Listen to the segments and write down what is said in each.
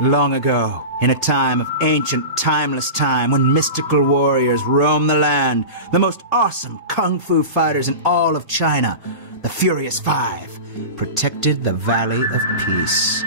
Long ago, in a time of ancient, timeless time, when mystical warriors roamed the land, the most awesome kung fu fighters in all of China, the Furious Five, protected the Valley of Peace.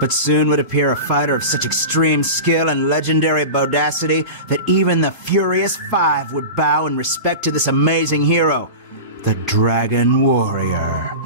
But soon would appear a fighter of such extreme skill and legendary bodacity that even the Furious Five would bow in respect to this amazing hero, the Dragon Warrior.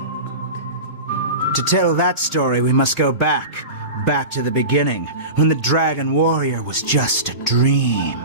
To tell that story, we must go back, back to the beginning, when the Dragon Warrior was just a dream.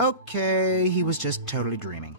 Okay, he was just totally dreaming.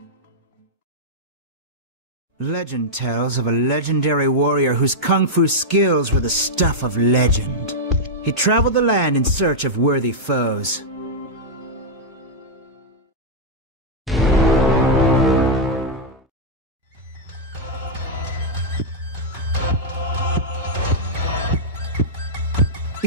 Legend tells of a legendary warrior whose kung fu skills were the stuff of legend. He traveled the land in search of worthy foes.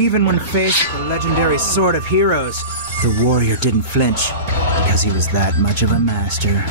Even when faced with the legendary Sword of Heroes, the warrior didn't flinch because he was that much of a master.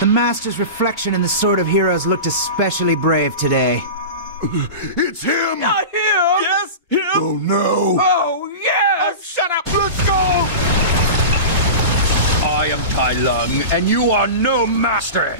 The Master's reflection in the Sword of Heroes looked especially brave today. It's him! Not him! Yes, him! Oh no! Oh, yes! Uh, shut up! Let's go! I am Tai Lung, and you are no master!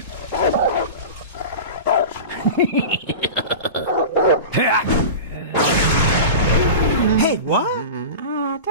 Hey, what?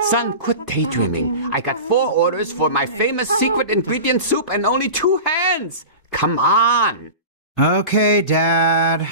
Son, quit daydreaming. I got four orders for my famous secret ingredient soup and only two hands. Come on. Okay, Dad.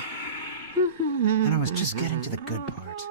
And I was just getting to the good part.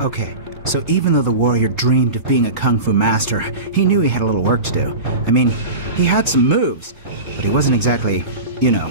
Okay, so even though the warrior dreamed of being a kung fu master, he knew he had a little work to do. I mean, he had some moves, but he wasn't exactly, you know,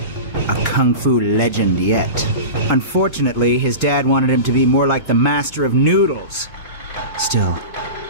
a kung fu legend yet. Unfortunately, his dad wanted him to be more like the master of noodles. Still,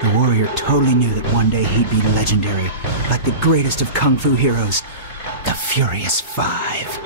the warrior totally knew that one day he'd be legendary, like the greatest of kung fu heroes, the Furious Five.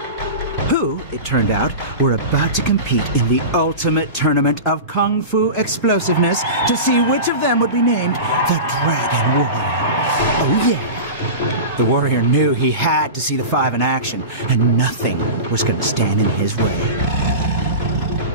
Who, it turned out, were about to compete in the ultimate tournament of kung fu explosiveness to see which of them would be named the Dragon Warrior. Oh, yeah. The warrior knew he had to see the five in action, and nothing was going to stand in his way.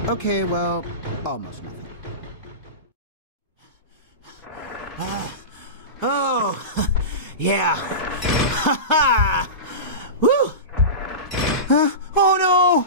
Okay, well, almost nothing. Oh, yeah. Ha ha! Woo! Huh? Oh no!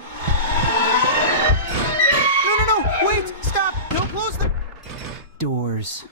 No, no, no! Wait! Stop! Don't close the doors.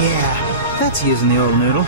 Yeah, that's using the old noodle.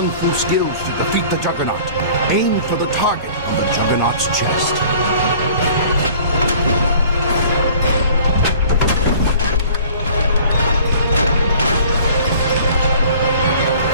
Kung fu skills to defeat the Juggernaut. Aim for the target on the Juggernaut's chest.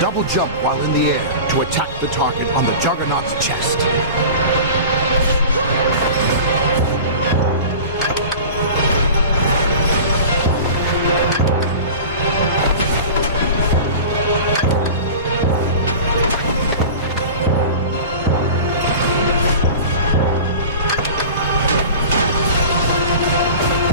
Double jump while in the air to attack the target on the Juggernaut's chest.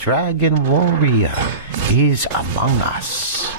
Dragon Warrior is among us.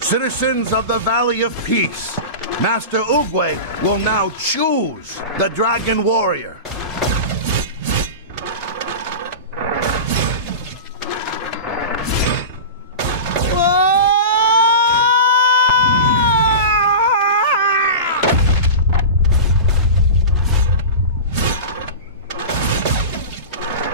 Citizens of the Valley of Peace, Master Oogway will now choose the Dragon Warrior.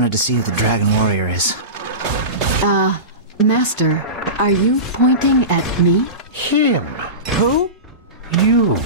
Wanted to see who the Dragon Warrior is. Uh, Master, are you pointing at me? Him. Who? You.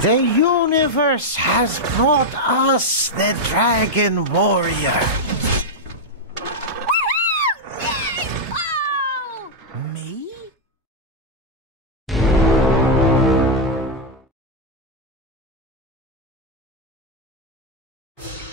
The universe has brought us the Dragon Warrior.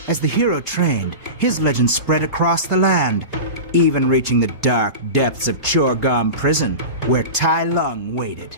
As the hero trained, his legend spread across the land, even reaching the dark depths of Chorh-Gom prison, where Tai Lung waited.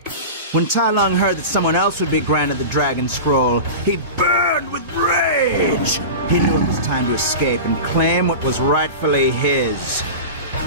When Tai Lung heard that someone else would be granted the Dragon Scroll, he burned with rage. He knew it was time to escape and claim what was rightfully his.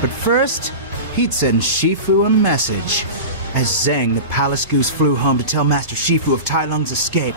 But first, he'd send Shifu a message. As Zeng, the palace goose, flew home to tell Master Shifu of Tai Lung's escape,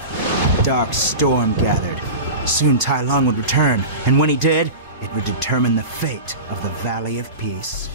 a dark storm gathered. Soon Tai Lung would return, and when he did, it would determine the fate of the Valley of Peace.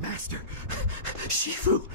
Master, Shifu,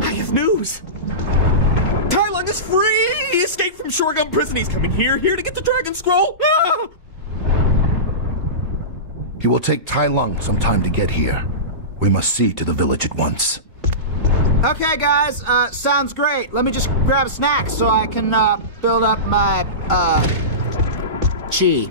I have news. Tai Lung is free! He escaped from Chorh-Gom prison. He's coming here, here to get the Dragon Scroll. Ah! He will take Tai Lung some time to get here. We must see to the village at once. Okay, guys, uh, sounds great. Let me just grab a snack so I can, uh, build up my, uh, chi.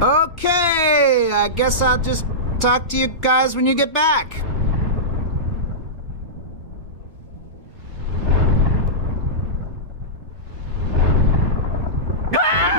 Okay, I guess I'll just talk to you guys when you get back.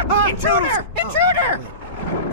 Ah, Intruder! Bruce! Intruder!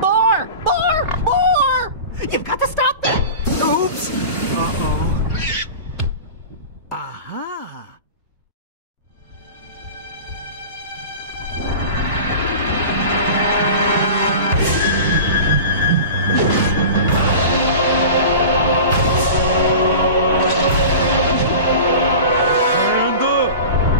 More! More! More! You've got to stop them! Oops! Uh-oh.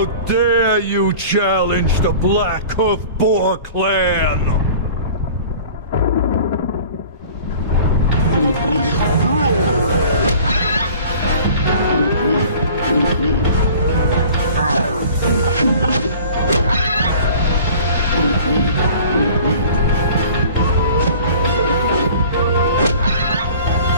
How dare you challenge the Black Hoof Boar clan?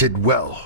Did well,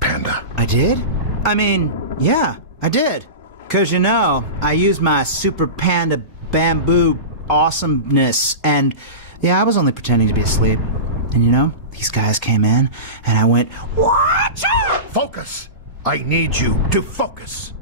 Panda. I did? I mean, yeah, I did. Cause you know, I used my super panda bamboo awesomeness and yeah, I was only pretending to be asleep. And you know, these guys came in and I went, Watch out! Focus! I need you to focus.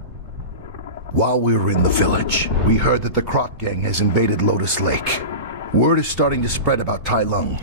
While we were in the village, we heard that the Croc Gang has invaded Lotus Lake. Word is starting to spread about Tai Lung.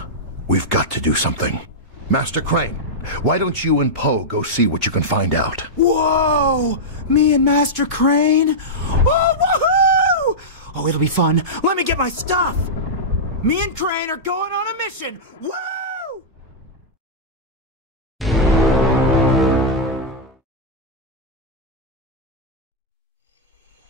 We've got to do something. Master Crane, Why don't you and Po go see what you can find out? Whoa! Me and Master Crane? Oh, woohoo! Oh, it'll be fun. Let me get my stuff. Me and Crane are going on a mission. Woo!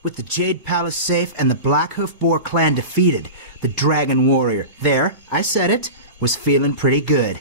With the Jade Palace safe and the Blackhoof Boar clan defeated, the Dragon Warrior, there, I said it, was feeling pretty good.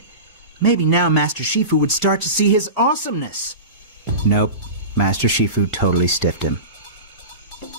Maybe now Master Shifu would start to see his awesomeness. Nope, Master Shifu totally stiffed him.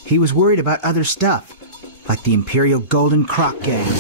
He was worried about other stuff, like the Imperial Golden Croc Gang.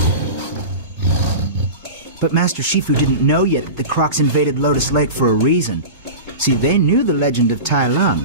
But Master Shifu didn't know yet that the Crocs invaded Lotus Lake for a reason. See, they knew the legend of Tai Lung.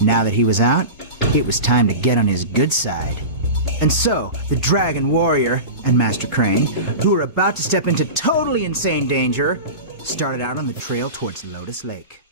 Now that he was out, it was time to get on his good side. And so, the Dragon Warrior and Master Crane, who were about to step into totally insane danger, started out on the trail towards Lotus Lake.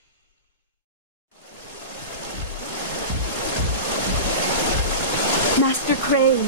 Master Crane,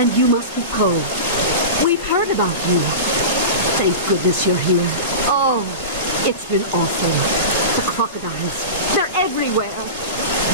and you must be cold. We've heard about you. Thank goodness you're here. Oh, it's been awful. The crocodiles, they're everywhere.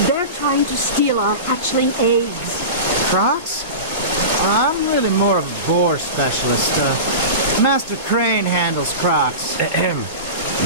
They're trying to steal our hatchling eggs. Crocs? I'm really more of a boar specialist. Uh, Master Crane handles Crocs.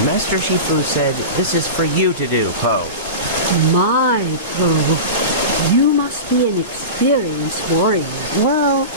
Master Shifu said this is for you to do, Po. My Po, you must be an experienced warrior. Well,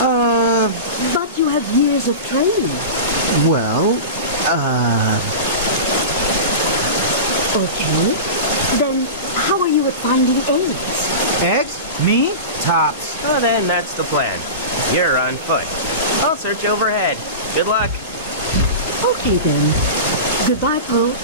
uh... But you have years of training. Well, uh... Okay. Then how are you at finding eggs? Eggs? Me? Tops. Oh, then that's the plan. You're on foot. I'll search overhead. Good luck. Okay then. Goodbye, Po.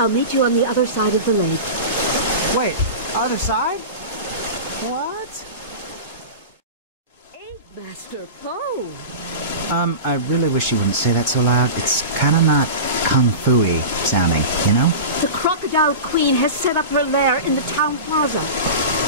I'll meet you on the other side of the lake. Wait, other side? What? Egg Master Po. Um, I really wish you wouldn't say that so loud. It's kind of not kung fu-y sounding, you know? The Crocodile Queen has set up her lair in the town plaza.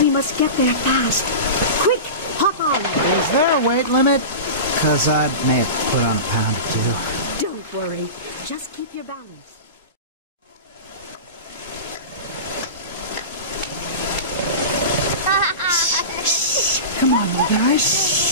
We must get there fast. Quick, hop on. Is there a weight limit? Because I may have put on a pound or two. Don't worry. Just keep your balance. Come on, you guys.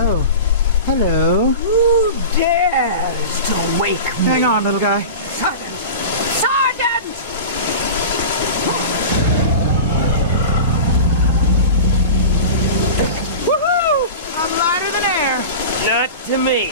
Oh, hello. Who dares to wake me? Hang on, little guy. Sergeant! Sergeant! Woohoo! I'm lighter than air. Not to me.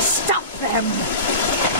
Stop them!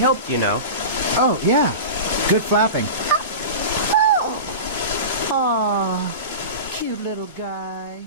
Helped, you know. Oh, yeah. Good flapping. Oh. Aw, cute little guy.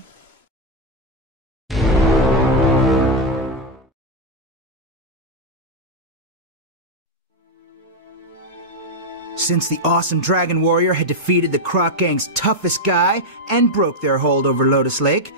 Since the awesome Dragon Warrior had defeated the Croc Gang's toughest guy and broke their hold over Lotus Lake,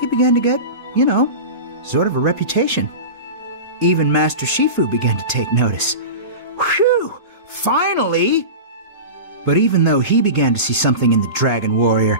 he began to get, you know, sort of a reputation. Even Master Shifu began to take notice. Whew! Finally! But even though he began to see something in the Dragon Warrior,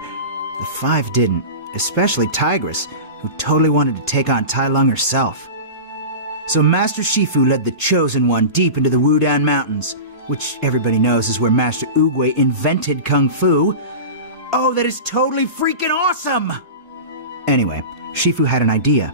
the five didn't, especially Tigress, who totally wanted to take on Tai Lung herself. So Master Shifu led the Chosen One deep into the Wudan Mountains, which everybody knows is where Master Oogway invented Kung Fu. Oh, that is totally freaking awesome! Anyway, Shifu had an idea.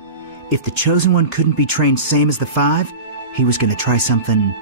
If the Chosen One couldn't be trained same as the Five, he was gonna try something,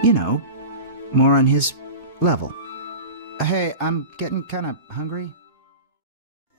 you know, more on his level. Hey, I'm getting kind of hungry.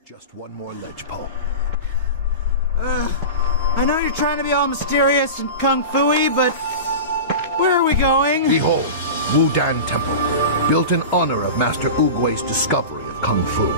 Just one more ledge, Po. Uh, I know you're trying to be all mysterious and kung fu-y, but where are we going? Behold, Wudan Temple, built in honor of Master Oogway's discovery of Kung Fu.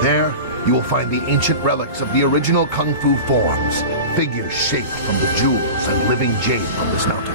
There, you will find the ancient relics of the original Kung Fu forms, figures shaped from the jewels and living jade from this mountain.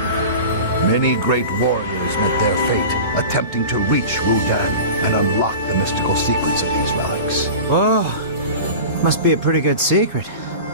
Many great warriors met their fate, attempting to reach Wudan and unlock the mystical secrets of these relics. Oh, must be a pretty good secret.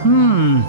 Hmm,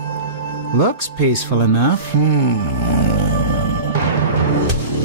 looks peaceful enough. Hmm.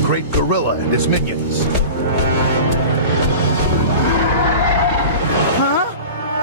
Great Gorilla and his minions. Huh?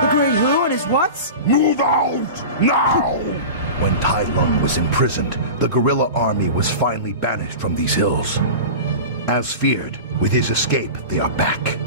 The Great Who and his whats? Move out! Now! When Tai Lung was imprisoned, the gorilla army was finally banished from these hills. As feared, with his escape, they are back.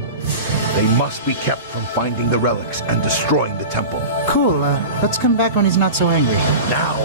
They must be kept from finding the relics and destroying the temple. Cool, uh, let's come back when he's not so angry. Now!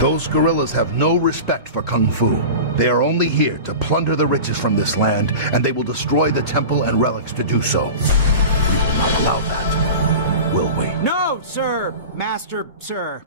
Those gorillas have no respect for Kung Fu. They are only here to plunder the riches from this land, and they will destroy the temple and relics to do so. We will not allow that, will we? No, sir! Master, sir.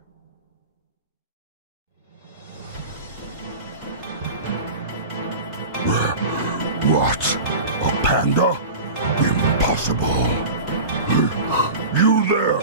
What? A panda? Impossible. You there!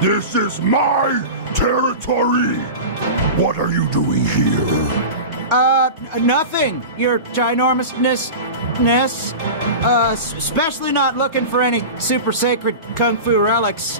This is my territory! What are you doing here? Uh, nothing. Your ginormousness, ness. Uh, especially not looking for any super sacred kung fu relics.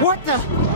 What the?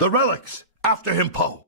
The relics! After him, Po!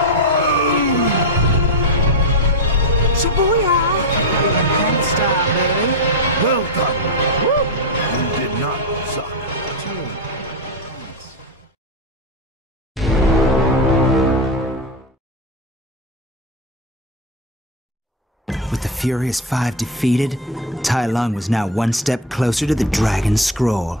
Furious Five defeated, Tai Lung was now one step closer to the Dragon Scroll.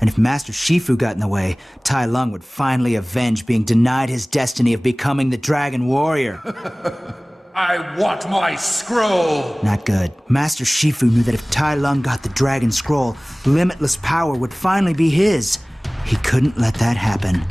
And if Master Shifu got in the way, Tai Lung would finally avenge being denied his destiny of becoming the Dragon Warrior. I want my scroll! Not good. Master Shifu knew that if Tai Lung got the Dragon Scroll, limitless power would finally be his. He couldn't let that happen.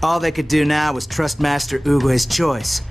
All they could do now was trust Master Oogway's choice.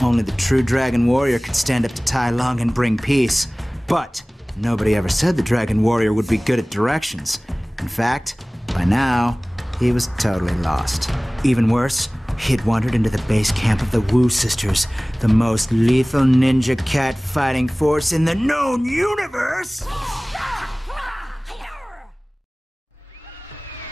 Only the true Dragon Warrior could stand up to Tai Lung and bring peace. But nobody ever said the Dragon Warrior would be good at directions. In fact, by now, he was totally lost. Even worse, he had wandered into the base camp of the Wu Sisters, the most lethal ninja cat fighting force in the known universe!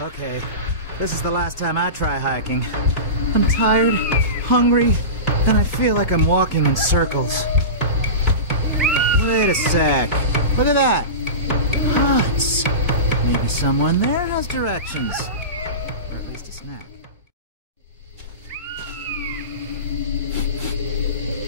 Okay, this is the last time I try hiking. I'm tired, hungry, and I feel like I'm walking in circles. Wait a sec. Look at that. Huts. Maybe someone there has directions. Or at least a snack.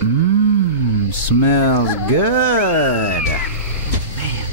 Mmm, smells good. Man,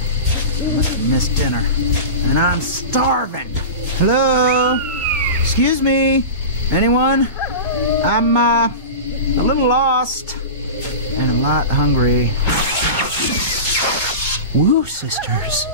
I missed dinner. And I'm starving. Hello? Excuse me? Anyone? I'm, uh, a little lost. And a lot hungry. Wu, sisters.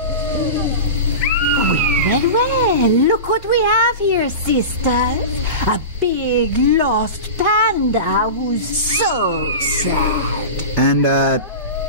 Well, well, look what we have here, sisters. A big lost panda who's so sad. And, uh,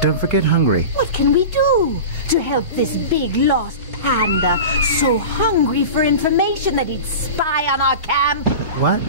don't forget hungry. What can we do to help this big lost panda so hungry for information that he'd spy on our camp? What?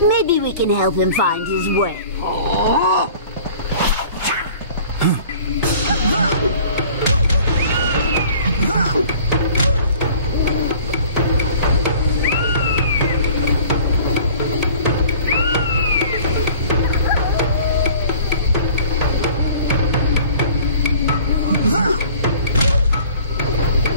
Maybe we can help him find his way.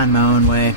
Find my own way.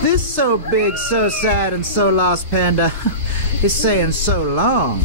This so big, so sad, and so lost panda is saying so long.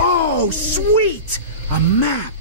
Oh, sweet! A map!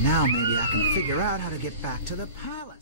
Now maybe I can figure out how to get back to the palace.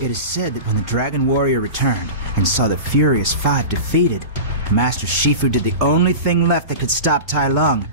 It is said that when the Dragon Warrior returned and saw the Furious Five defeated, Master Shifu did the only thing left that could stop Tai Lung.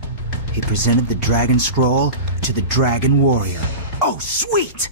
He presented the Dragon Scroll to the Dragon Warrior. Oh, sweet!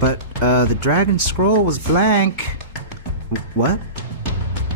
But, uh, the Dragon Scroll was blank. W- What?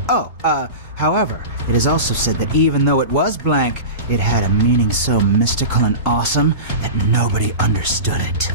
Oh, uh, however, it is also said that even though it was blank, it had a meaning so mystical and awesome that nobody understood it.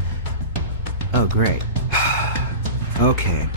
Oh, great. okay.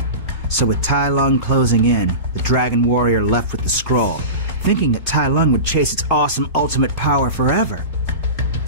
So with Tai Lung closing in, the Dragon Warrior left with the scroll, thinking that Tai Lung would chase its awesome ultimate power forever.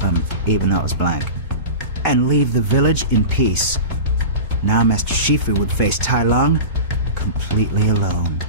Um, even though it was blank. And leave the village in peace. Now Master Shifu would face Tai Lung completely alone.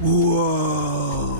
Whoa.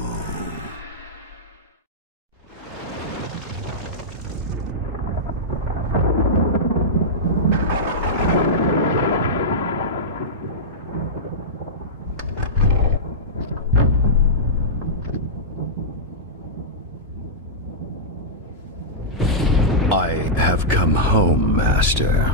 I have come home, Master.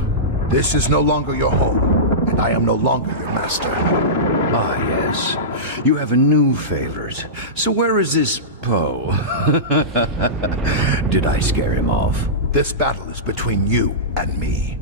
This is no longer your home, and I am no longer your master. Ah, yes. You have a new favorite. So where is this Po? Did I scare him off? This battle is between you and me.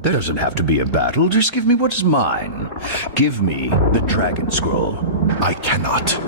There doesn't have to be a battle. Just give me what is mine. Give me the Dragon Scroll. I cannot.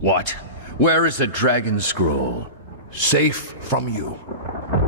What? Where is the Dragon Scroll? Safe from you.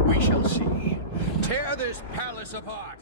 We shall see. Tear this palace apart!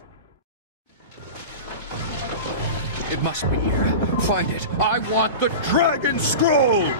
It must be here. Find it. I want the Dragon Scroll!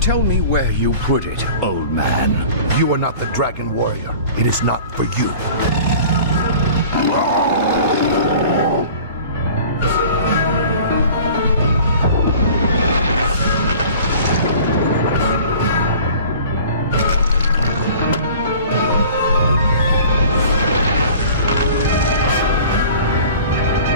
Tell me where you put it, old man. You are not the Dragon Warrior. It is not for you.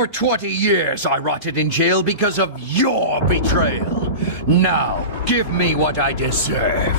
For 20 years I rotted in jail because of your betrayal. Now, give me what I deserve.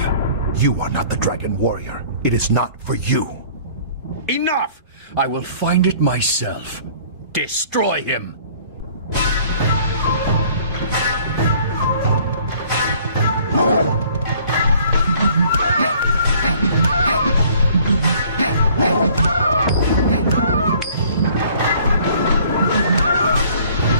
You are not the Dragon Warrior. It is not for you. Enough! I will find it myself. Destroy him.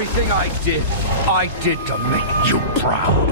Everything I did, I did to make you proud.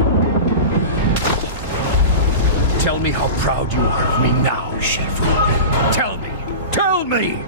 Tell me how proud you are of me now, Shifu. Tell me! Tell me!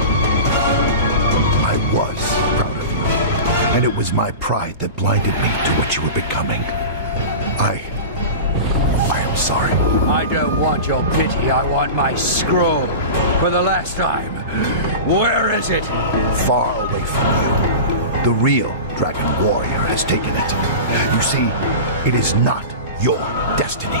It is not your destiny.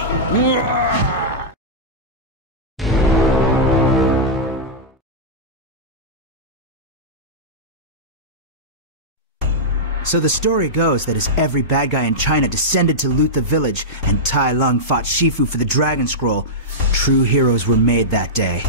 So the story goes that as every bad guy in China descended to loot the village and Tai Lung fought Shifu for the Dragon Scroll, true heroes were made that day.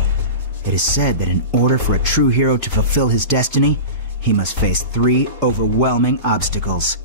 It is said that in order for a true hero to fulfill his destiny, he must face three overwhelming obstacles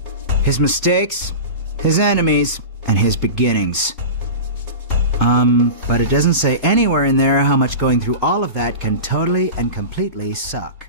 his mistakes, his enemies, and his beginnings. Um, but it doesn't say anywhere in there how much going through all of that can totally and completely suck.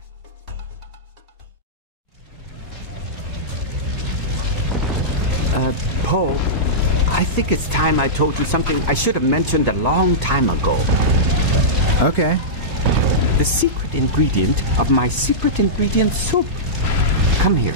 Uh, Po, I think it's time I told you something I should have mentioned a long time ago. Okay. The secret ingredient of my secret ingredient soup. Come here.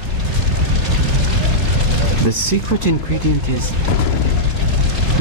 The secret ingredient is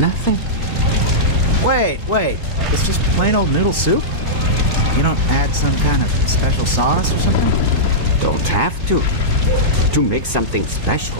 nothing. Wait, wait. It's just plain old noodle soup? You don't add some kind of special sauce or something? Don't have to. To make something special,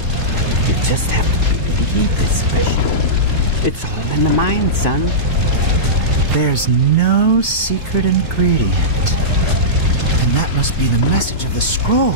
you just have to believe it's special. It's all in the mind, son. There's no secret ingredient. And that must be the message of the scroll.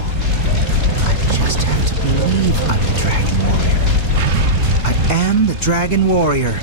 I just have to believe I'm the Dragon am the Dragon Warrior.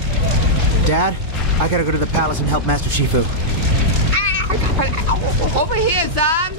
Dad, I gotta go to the palace and help Master Shifu. Over here, son!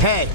Hey,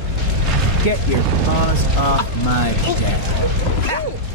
get your paws off my dad.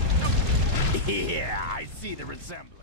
Yeah, I see the resemblance.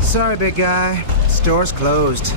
Sorry, big guy. Store's closed.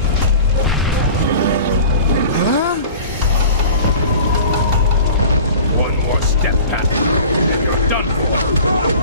One more step, Pat, and you're done for.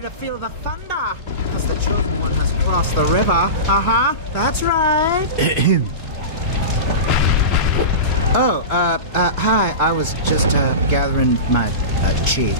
Ready to feel the thunder, because the chosen one has crossed the river. Uh-huh, that's right. oh, uh, uh, hi. I was just, uh, gathering my, uh, chi.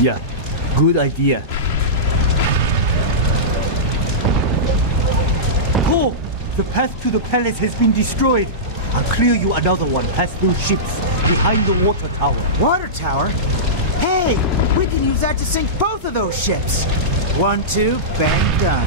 Yeah, good idea. Po, the path to the palace has been destroyed. I'll clear you another one past those ships behind the water tower. Water tower? Hey, that to sink both of those ships. One, two, bang, done.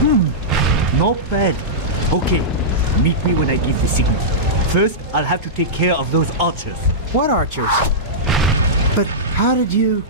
Hmm, not bad. Okay, meet me when I give the signal. First, I'll have to take care of those archers. What archers? But how did you...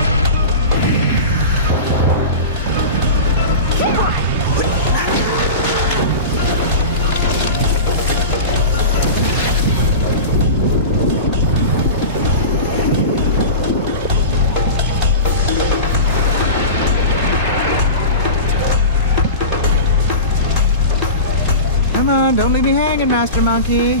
on, don't leave me hanging, Master Monkey.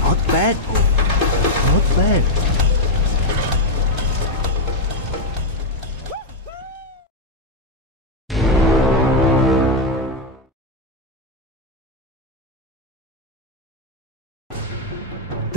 Not bad, Not bad.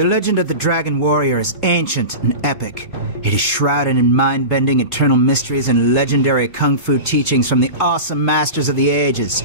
The legend of the Dragon Warrior is ancient and epic. It is shrouded in mind bending eternal mysteries and legendary kung fu teachings from the awesome masters of the ages.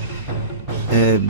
Uh,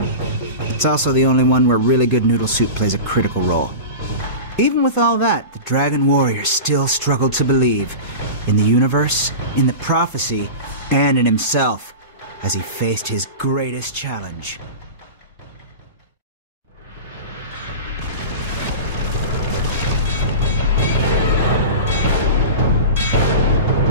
it's also the only one where really good noodle soup plays a critical role. Even with all that, the Dragon Warrior still struggled to believe in the universe, in the prophecy, and in himself as he faced his greatest challenge.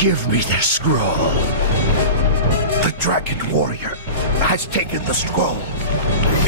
Give me the scroll. The Dragon Warrior has taken the scroll.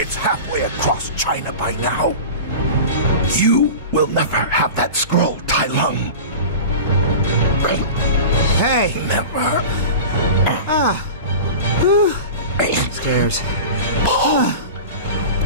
It's halfway across China by now. You will never have that scroll, Tai Lung. Hey! Never. Ah. Whew. Stairs.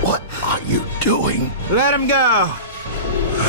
What are you doing? Let him go.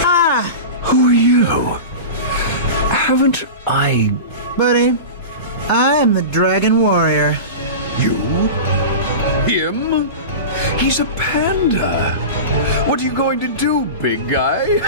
Ah. Who are you? Haven't I... Buddy, I am the Dragon Warrior. You? Him? He's a panda. What are you going to do, big guy?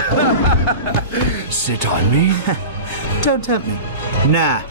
Sit on me? Don't tempt me. Nah,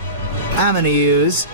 I'm gonna use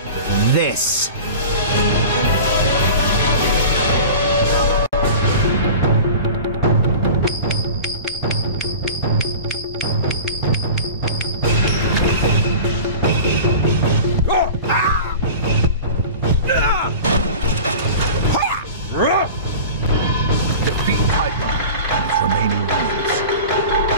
this.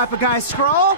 Swipe a guy's scroll.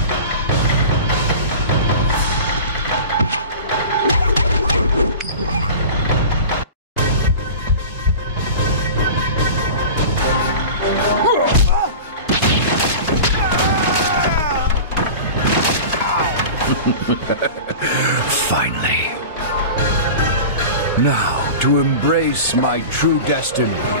Embrace my true destiny.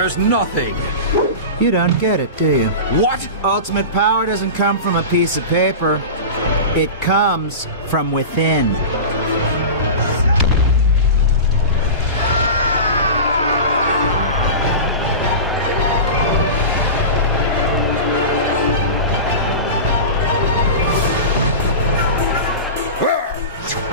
There's nothing. You don't get it, do you? What? Ultimate power doesn't come from a piece of paper. It comes from within.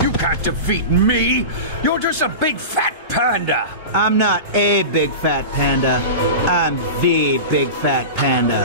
You can't defeat me. You're just a big fat panda. I'm not a big fat panda. I'm the big fat panda.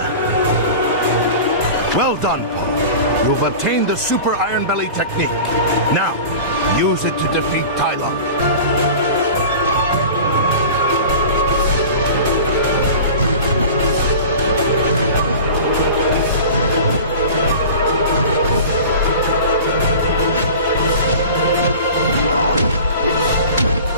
Well done, Po. You've obtained the Super Iron Belly technique. Now, use it to defeat Tai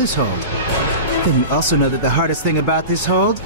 this hold. Then you also know that the hardest thing about this hold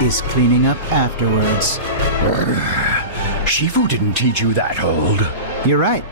is cleaning up afterwards. Shifu didn't teach you that hold. You're right.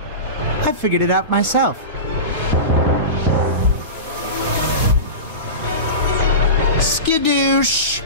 I figured it out myself. Skadoosh!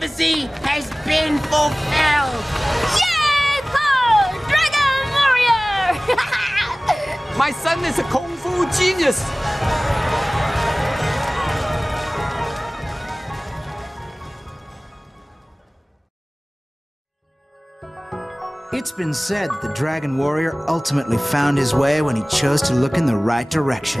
Said the Dragon Warrior ultimately found his way when he chose to look in the right direction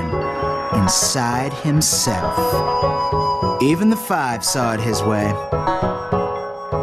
inside himself. Even the Five saw it his way.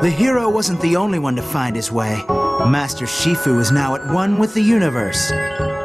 The hero wasn't the only one to find his way. Master Shifu is now at one with the universe.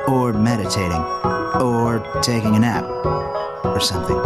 Or meditating. Or taking a nap. Or something.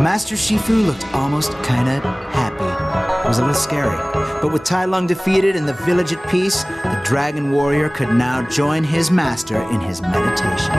Master Shifu looked almost kinda happy. It was a little scary. But with Tai Lung defeated and the village at peace, the Dragon Warrior could now join his master in his meditation.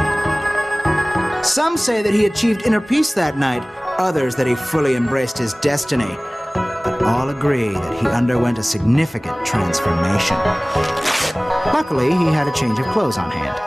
Some say that he achieved inner peace that night, others that he fully embraced his destiny. But all agree that he underwent a significant transformation. Luckily, he had a change of clothes on hand.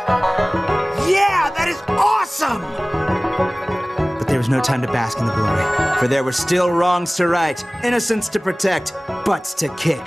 Yeah, that is awesome! Was no time to bask in the glory, for there were still wrongs to right, innocents to protect, butts to kick.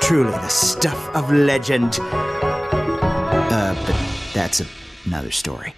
Truly the stuff of legend. Uh, but that's another story.